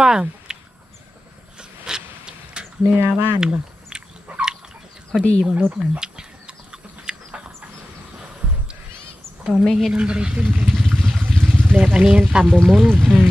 ว่าเนื้อบ้านบ่พอดีบ่รสมันตอนไม่เฮ็ดทำบริขึ้นจังแบบอันนี้มันต่ำบ่มุนอืม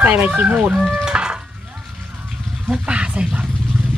ใส่ใบขี้หูดน้ำป่าใส่บ่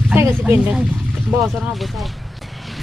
ใส่ก็สิเป็นเด้อบ่ซะเนาะบ่ใส่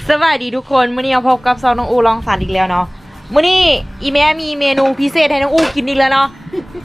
สวัสดีทุกคนมื้อนี้มาพบกับซองน้องอูลองสารอีกแล้วเนาะ มื้อนี้อีแม่มีเมนูพิเศษให้น้องอูกินอีกแล้วเนาะ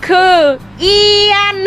คือเอียน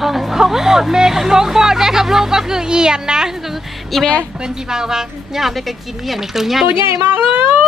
ของของโปรดแม่กับมงคลแม่กับลูกก็คือเอียนนะคืออีแม่เพิ่นสิว่าว่ายามได้ก็กินเอียนเป็นตัวใหญ่ตัวใหญ่มากเลยโอ้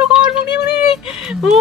ทุกคนพวกนี้พวกนี้โอ้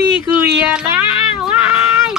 นี่คือเอียนนะว้าย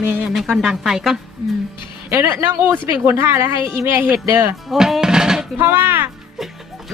แม่ในก่อนดังไฟก่อนอืมเดี๋ยวน้องอูสิเป็นคนท่าแล้วให้อีแม่เฮ็ดเด้อโอ้ยเพราะว่า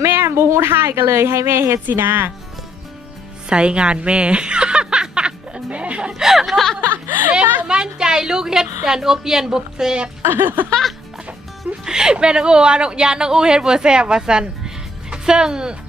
แม่บูฮูท่ายกันเลยให้แม่เฮ็ดสินะ ใส่งานแม่แม่บ่มั่นใจลูกเฮ็ดอันโอเปียนบ่แซ่บแม่น้องอูว่าน้องยานน้องอูเฮ็ดบ่แซ่บว่าซั่นซึ่ง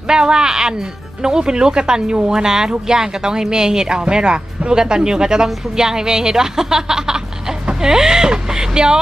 แม่ว่าอันน้องอูเป็นลูกกตัญญูหั้นนะทุกอย่างก็ต้องให้แม่เฮ็ดเอาแม่นว่ะลูกกตัญญูก็จะต้องทุกอย่างให้แม่เฮ็ดว่ะเดี๋ยว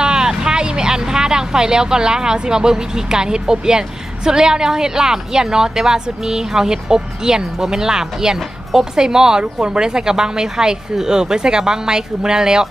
น่ะถ้าอีเมอันถ้าดังไฟแล้วก่อนละเฮาสิมาเบิ่งวิธีการเฮ็ดอบเอียน สุดแล้วเนี่ยเฮาเฮ็ดหลามเอียนเนาะแต่ว่าสุดนี้เฮาเฮ็ดอบเอียนบ่แม่นหลามเอียน อบใส่หม้อทุกคนบ่ได้ใส่กระบังไม้ไผ่คือเออบ่ได้ใส่กระบังไม้คือมื้อนั้นแล้ว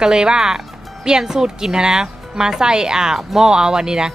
ก็เลยว่าเปลี่ยนสูตรกินนะนะมาใส่อ่าหม้อเอาวันนี้นะ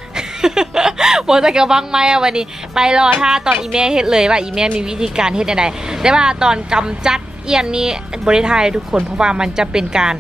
บ่ใส่กระบังไม้เอาวันนี้ ไปรอท่าตอนอีแม่เฮ็ดเลยว่าอีแม่มีวิธีการเฮ็ดยังไงแต่ว่าตอนกำจัด อียนนี่บ่ไทายทุกคนเพราะว่ามันจะเป็นการ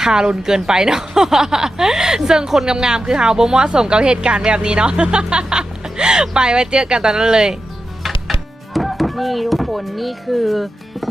ทารุณเกินไปเนาะซึ่งคนงามๆคือเฮาบ่เหมาะสมกับเหตุการณ์แบบนี้เนาะไปไว้เจอกันตอนนั้นเลย นี่ทุกคนนี่คือ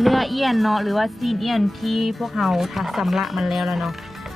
เนื้อเอี้ยนเนาะหรือว่าซีนเอี้ยนที่พวกเราทัสำละมันแล้วแล้วเนาะ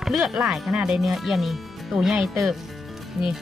เลือดหลายขนาดได้เนื้อเอี้ยนนี่ตัวใหญ่เติบนี่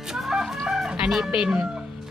อันนี้เป็น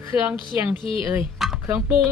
เครื่องเคียงที่เอ้ยเครื่องปรุง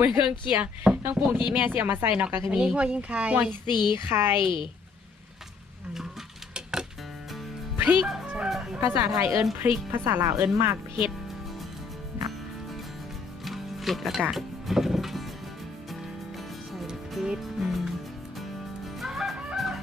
ไม่เครื่องเคียงเครื่องปรุงที่แม่เสียมาใส่เนาะก็คืออันมีนี้หัวยิงไข่หัวสีไข่พริก ใช่ภาษาไทยเอิ้นพริก ภาษาลาวเอิ้นหมากเพชรนะเผ็ดละกะใส่พริกอืม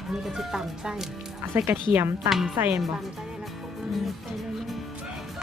อันนี้ก็สิตำไส้เอาใส่กระเทียมตำใส่อันบอกตำไส้แล้วก็อืม ใส่เลย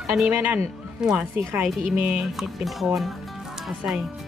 อันนี้แม่นั่นหัวสีไข่ที่อีเมเฮ็ดเป็นทอนเอาใส่ใ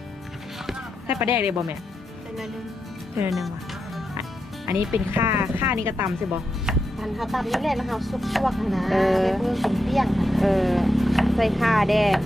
ส่ปลาแดกเลยบ่แม่ใส่เลยนึงเท่านึงว่ะอะอันนี้เป็นข้าข้านี่ก็ตำใช่บ่ อันเขาตำนี่แหละแล้วเขาซุกซวกๆนะเออเพื่อเป็นเปี้ยงค่ะเออใส่ข่าแดก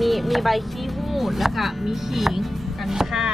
มีมีใบขี้หูดแล้วค่ะมีขิงกันข่า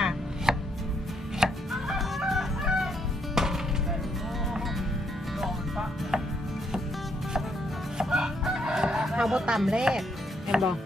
เขาบ่ตำแรกแอมบอก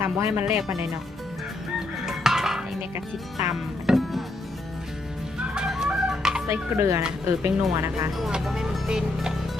ตำบ่ให้มันแลกไปไหนใดเนาะ ใส่เกลือนะเออเป็นนัวนะคะหัวบ่ให้มันเป็น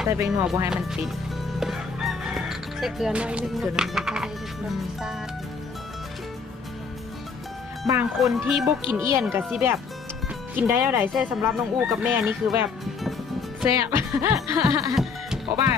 ใส่เป็นนัวบ่ให้มันติด ใส่เกลือหน่อยนึงเกลือหน่อย ใส่ข้าวใส่เกลือซาดบางคนที่บ่กินเอี้ยนก็สิแบบ กินได้แล้วไดแซ่สำหรับน้องอูกับแม่นี่คือแบบแซ่บ เพราะว่า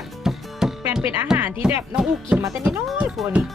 เป็นเป็นอาหารที่แบบน้องอูกินมาแต่น้อยๆพวกนี้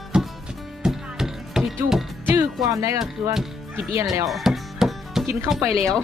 ที่จูจื้อความได้ก็คือว่ากินเอี้ยนแล้ว กินเข้าไปแล้ว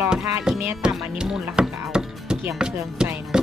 รารอถ้าอีเมสตำอันนี้มุ่นแล้วก็เอาเกี่ยมเครื่องใส่เนาะ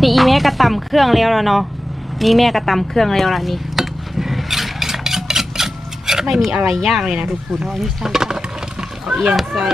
นี่อีเมสก็ตำเครื่องแล้วแล้วเนาะนี่แม่ก็ตำเครื่องแล้วล่ะนี่ ไม่มีอะไรยากเลยนะทุกคนเอาอันนี้ใส่ไปเอาเอียงใส่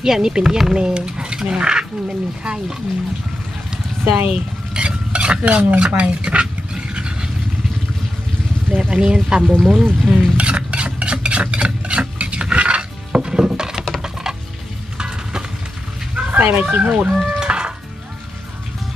เอี้ยนนี่เป็นเอี้ยนแม่ไม่นะอืมมันมีไข่อืมใส่เครื่องลงไป แบบอันนี้มันตำบ่มุนอืม ใส่ใบขี้หูด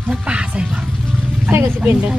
น้ำป่าใส่บ่ใส่ก็สิเป็นเด้อ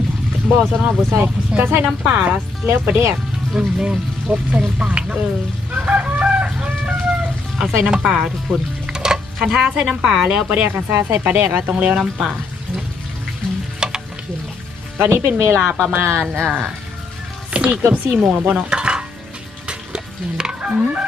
บ่ซะเนาะบ่ใส่บ่ใส่ก็ใส่น้ำป่าแล้วแล้วประแดกอืมแม่นอบใส่น้ำตาลเนาะเออ เอาใส่น้ำปลาทุกคนคันท่าใส่น้ำปลาแล้วปลาแดกคันท่าใส่ปลาแดกแล้วต้องแล้วน้ำปลาอืมเค็มตอนนี้เป็นเวลาประมาณ อ่าสี่เกือบสี่โมงแล้วบ่เนาะแม่น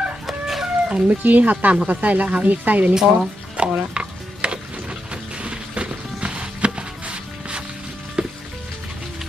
อืมอันอันเมื่อกี้เขาตามเขาก็ใส่แล้วเขาอีกใส่แบบนี้พอ พอละ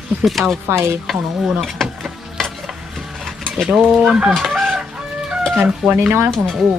นี่คือเตาไฟของน้องอูเนาะจะโดนคุณงานครัวน้อยๆของน้องอู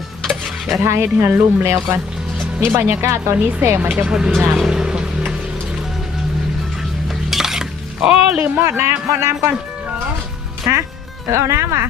เดี๋ยวถ้าเฮ็ดเฮือนลุ่มแล้วก่อนนี่บรรยากาศตอนนี้แสงมันจะพอดีงามโอ้ลืมหมอดน้ำหมอดน้ำก่อน ฮะ เออเอาน้ำมา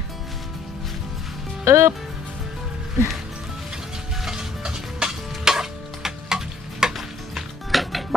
เอบ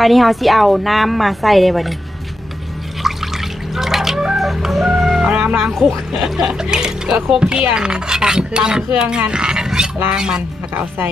บานี้เฮาสิเอาน้ำมาใส่เลยบัดนี้ เอาน้ำล้างคุก ก็คุกที่อันตำเครื่องตำเครื่องหันล้างมันแล้วก็เอาใส่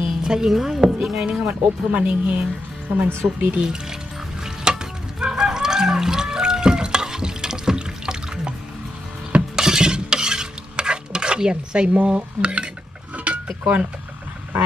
นี่ใส่อีกหน้อยอีกหน่อยนึงให้มันอบเพื่อมันแห้งๆเพื่อมันสุกดีๆอืมเอียนใส่หม้อแต่ก่อนไป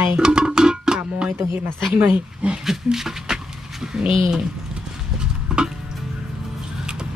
ปลามอยตรงเห็ดมาใส่ไหมนี่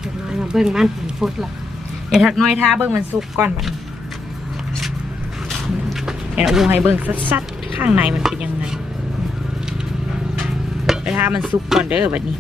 เดี๋ยวน้อยมาเบิ่งมันมันฟุดละเดี๋ยวทักน้อยท้าเบิ้งมันสุกก่อนมันเดี๋ยวอูให้เบิ้งสัดๆข้างในมันเป็นยังไงไปท้ามันสุกก่อนเด้อแบบนี้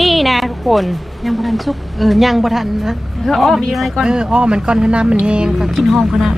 นี่นะทุกคนยังบ่ทันสุกเออยังบ่ทันนะเอออ้อมอีกหน่อยก่อนเอออ้อมมันก่อนให้น้ำมันแห้งก่อนกินหอมขนาด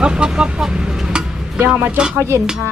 กดอ๊อบอ๊อบอ๊อบอ๊อบเดี๋ยวเอามาจกข้าวเย็นค่ะ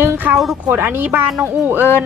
นึ่งเขาทุกคนอันนี้บ้านน้องอู้เอิญ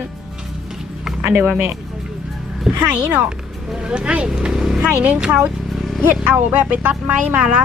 อันเดียวว่าแม่ไห่เนาะเออให้ไห่นึ่งเขาเฮ็ดเอาแบบไปตัดไม้มาละ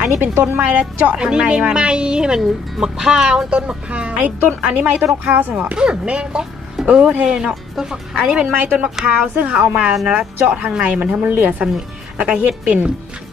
อันนี้เป็นต้นไม้แล้วเจาะอันทางนี้ในเป็นมันไม้ให้มันมะพร้าวต้นมะพร้าวอันนี้ต้นอันนี้ไม้ต้นมะพร้าวใช่ปะอื้อแม่ก็เออเทเนาะต้นมะพร้าวอันนี้เป็นไม้ต้นมะพร้าวซึ่งเขาเอามาแล้วเจาะทางในมันให้มันเหลือสำนิ แล้วก็เฮ็ดเป็น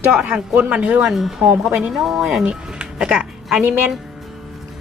เจาะทางก้นมันให้มันหอมเข้าไปน้อยๆอันนี้ แล้วก็อันนี้แม่น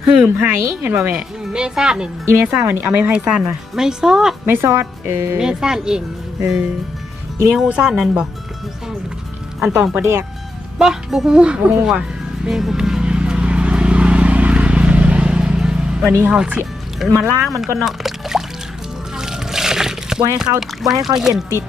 หืมไหเห็นป่ะแม่ อืมแม่ซาดนี่อีเมซ่าวันนี้เอาไม่ไพ่สั้นมาไม่ซอด ไม่ซอด เออ แม่ซาดเองเออ อีเมฮูสั้นนั่นบอกไม่ซาดอันตองประเดกบ่บ่ฮู้โอ้โหว่ะแม่บ่ฮู้วันนี้เขาเสียมาล่างมันก็เนาะบ่ให้เขาบ่ให้เขาเย็นติด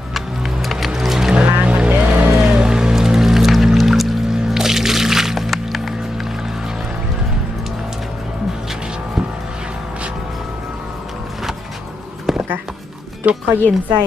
จกเขาวเย็นใส่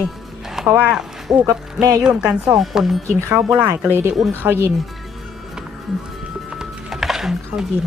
เพราะว่าอู้กับแม่อยู่รวมกันสองคนกินข้าวบ่หลายก็เลยได้อุ่นข้าวเย็นอืมกินข้าวเย็น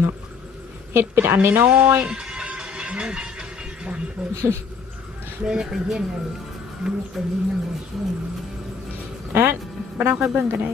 เนาะเฮ็ดเป็นอันน้อยบางคนแม่จะไปเยี่ยนอะไรลูกไปเยี่ยนอะไรช่วยๆอะบ้านเราค่อยเบิ่งก็ได้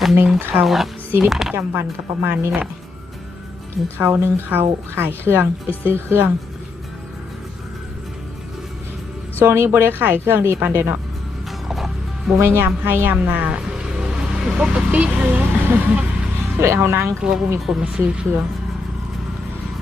กันหนึ่งเขาชีวิตประจำวันก็ประมาณนี้แหละกินข้าวนึ่งข้าวขายเครื่องไปซื้อเครื่องช่วงนี้บ่ได้ขายเครื่องดีปันเดยวเนาะบ่แม่นยามให้ยามนาปกตินั่นแหละเลยเอานั่งคือว่าบ่มีคนมาซื้อเครื่อง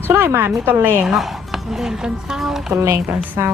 ส่วนใหญ่มามีตอนแรงเนาะมันเดินตอนเช้าตอนแรงตอนเช้า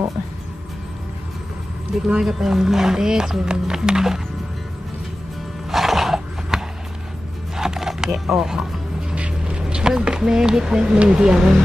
เด็กน้อยก็ไปโรงเรียนเด้ชวน กะออกเนาะเบิ่งแม่เฮ็ดเลยมือเดียวเลย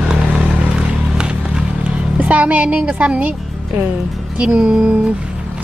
สาวแม่หนึงก็ซ้ำนี้เออ กิน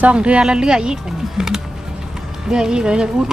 สองเทือแล้วเลืออีกเลืออีกเลยจะอุ่น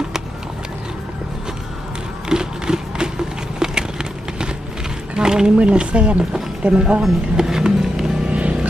ข้าววันนี้มือละแสนแต่มันอ่อนค่ะ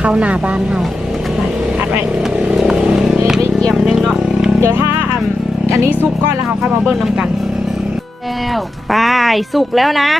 ข้าวหนาบ้านเฮาไปอัดไว้เอ้ยไปเกี่ยมนึงเนาะเดี๋ยวถ้าอ่ำอันนี้สุกก่อนแล้วเราค่อยมาเบิ่งนำกัน แล้วไปสุกแล้วนะ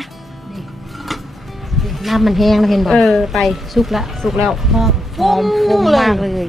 น้ำมันแห้งแล้วเห็นบอกเออไปสุกละสุกแล้วหอมหอมฟุ้งมากเลย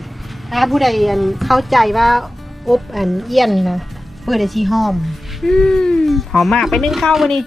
ถ้าผู้ใดอันเข้าใจว่าอบอันเอี้ยนนะเพื่อได้ชีหอมอืมหอมมากไปนึ่งข้าววันนี้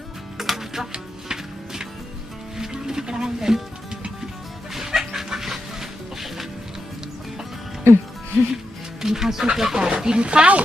กินข้าวสุกแล้วก็กินข้าว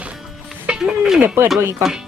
อืมเดี๋ยวเปิดดูอีกก่อน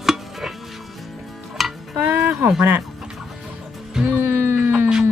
ป้า หอมขนาด อื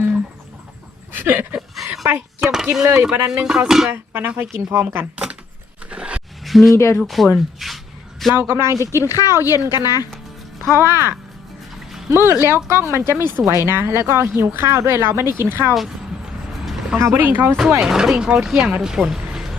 ม ไปเกี่ยมกินเลยปานันนึ่งข้าวสุกเลยปานันค่อยกินพร้อมกันนี่เด้อทุกคน เรากำลังจะกินข้าวเย็นกันนะ เพราะว่า มืดแล้วกล้องมันจะไม่สวยนะ แล้วก็หิวข้าวด้วยเราไม่ได้กินข้าวเขาไม่ได้กินข้าวสวยเขาไม่ได้กินข้าวเที่ยงอะทุกคน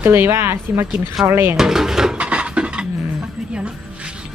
ก็เลยว่าสิมากินข้าวแรงเลยอืมปักเดียวเนาะ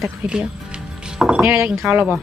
ตักไปเดียวนี่เราจะกินข้าวเราบ่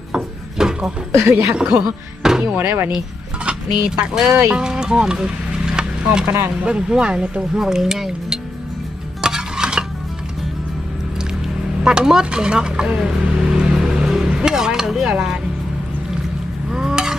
ก็เอออยากก็หิวได้วันนี้นี่ตักเลยหอมดิหอมขนาดนี้บ่เบิ่งหัวในตัวหัวง่ายๆตัดหมดเลยเนาะเออเลือกไว้เราเลือกร้านอ้าว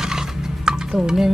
ตัวหนึ่ง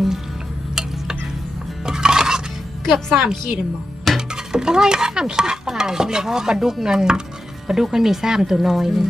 เกือบสามขีดเห็นบ่อะไรข้ามขี้ตายเลยเพราะว่าปลาดุกนั้นปลาดุกมันมีซ้ำตัวน้อยนึง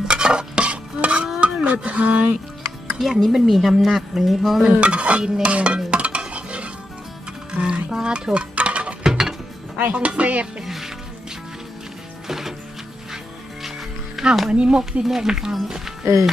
อ้าวรถไทย ที่อันนี้มันมีน้ำหนักเลยเพราะว่ามันเออเป็นจีนแน่เลยไปป้าถูกไปต้องเซฟเลยค่ะอ้าวอันนี้มกซีนแรกในเช้าเนี่ยเออ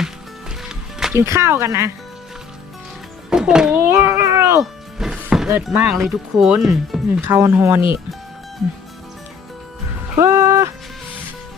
กินข้าวกันนะ โอ้โหเลิศมากเลยทุกคนอืมข้าวฮอนๆอีกอืมว้า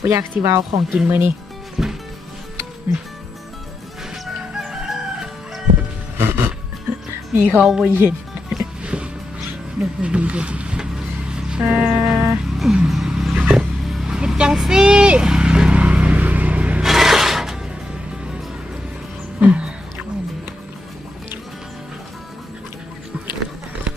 บ่อยากสิเวาของกินมื้อนี้ มีเขาบ่เย็นดูดีดีอ่าเฮ็ดจังซี่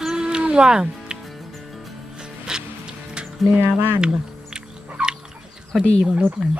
อืมว่าเนื้อบ้านบ่พอดีบ่รสมัน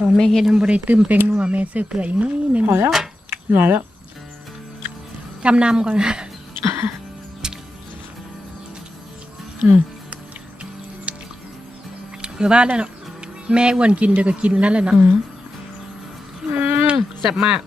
ตอนแม่เฮ็ดทำบ่ได้ตึมเป็งนัวแม่ซื้อเกลืออีกน้อยหนึงพอแล้วหน่อยแล้ว จำนำก่อน อืมเผื่อว่าแล้วเนาะแม่อ้วนกินเดี๋ยวก็กินนั่นแหละเนาะอืมอืมแซ่บมาก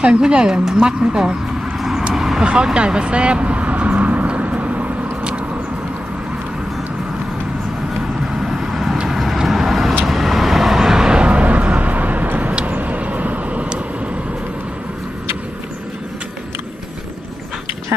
คนผู้ใหญ่อะมักมันก็ก็เข้าใจว่าแซ่บ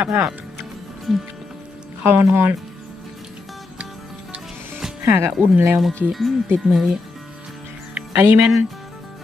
บครับข้าวร้อนๆหากะอุ่นแล้วเมื่อกี้อืมติดมืออีกอันนี้แม่น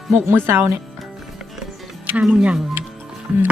หมกมือเซาเนี่ยห้าโมงอย่างอืม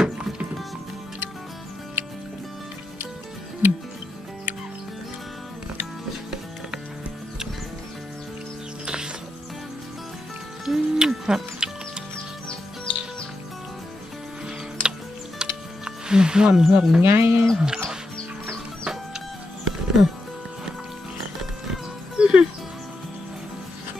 วมันหัวมันง่าย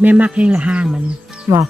แม่มักเพลงละห้างมันบอก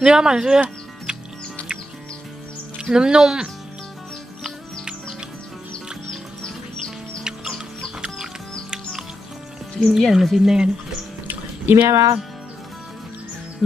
เนื้อมันคือนุ่มซินเอียนมันซินแน่นๆอีแม่ว่า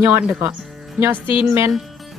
ยอดเด็กก็ ยอดซีนแมน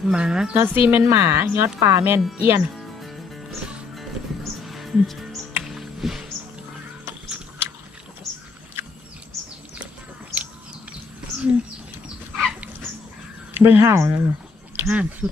หมายอดซีนแมนหมายอดปลาแมนเอียนอืมเป็นห่าวนะเนอะห้างสุด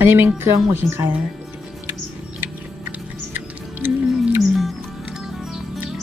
อันนี้เป็นเครื่องหัวขิงไข่นะ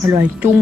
อร่อยจุ้ง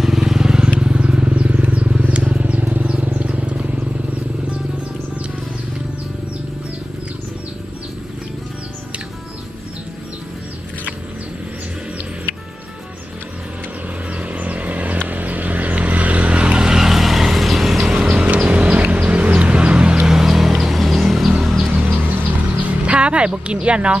ผ่บกินเอี้ยนเนาะ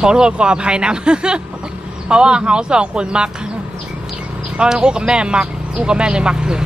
ขอโทษขออภัยนะ เพราะว่าเฮาสองคนมักตอนอู้กับแม่มักอู้กับแม่เลยมักถอะ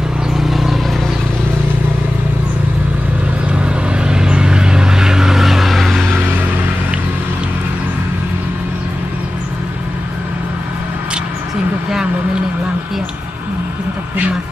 สิ่งทุกอย่างบ่แม่นแนวล่างเตี้ยอืมกินกับคุณมัก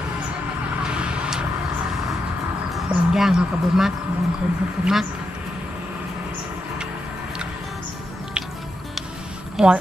บางอย่างเขาก็บ่มักบางคนเขาก็มัก ฮอน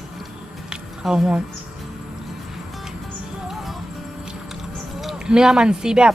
เขาฮอนเนื้อมันซีแบบ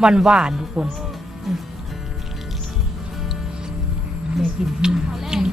หวานหวานๆทุกคนแม่กินอืม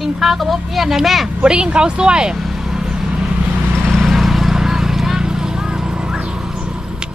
กินข้าวกับอบเอี้ยนนะแม่บ่ได้กินข้าวสวย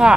ค่ะ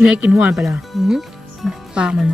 เนื้อกินหวานไปแล้วอืมปลามัน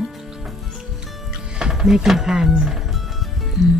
แม่กินพานอืม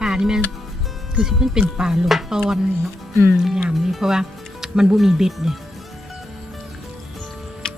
ปลานี่แม่นคือสิเพิ่นเป็นปลาหลงตอนเลยเนาะอืมยามนี้เพราะว่ามันบ่มีเบ็ดเนี่ย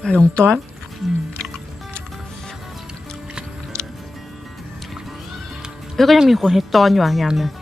ปลาหลงต้อนอืมเอ้ยก็ยังมีคนเฮ็ดตอนอยู่อะยามเนี่ย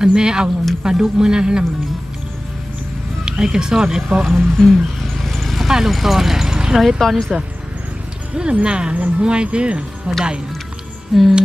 อันแม่เอาปลาดุกมื้อนั้นให้นำมัน ไอ้กระซอดไอ้เปาะมันอืมปลาลงตอนแหละเราเฮ็ดตอนนี่เสือนี่ลำหนาลำห้วยเด้อพอได้อืม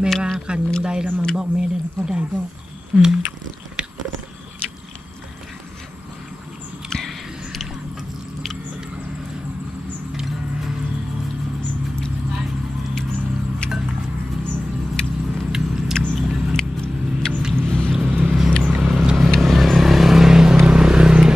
แม่ว่าคันมันได้แล้วมันบอกแม่ได้แล้วพอได้บอก อืม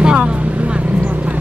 อ๋อ หวานหัวปลา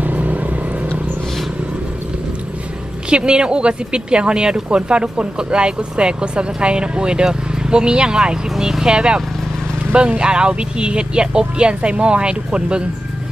ค ลิปนี้น้องอูกับสิปิดเพียงเท่านี้ทุกคนฝากทุกคนกดไลค์กดแชร์กด subscribe ให้น้องอูเด้อบ่มีอย่างหลายคลิปนี้แค่แบบเบิ่งอ่านเอาวิธีเฮ็ดเอียนอบเอียนใส่หม้อให้ทุกคนเบิ่ง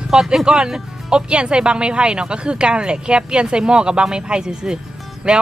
พอแต่ก่อนอบเอียนใส่บางไม้ไผ่เนาะก็คือการแหละแค่เปลี่ยนใส่หม้อกับบางไม้ไผ่ซื่อๆแล้ว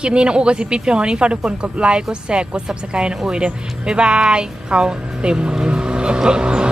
คลิปนี้น้องอูกับสิปิดเพียงเท่านี้ฝากทุกคนกดไลค์กดแชร์กด subscribe ให้น้องอูเด้อบ๊ายบายเขาเต็มมือ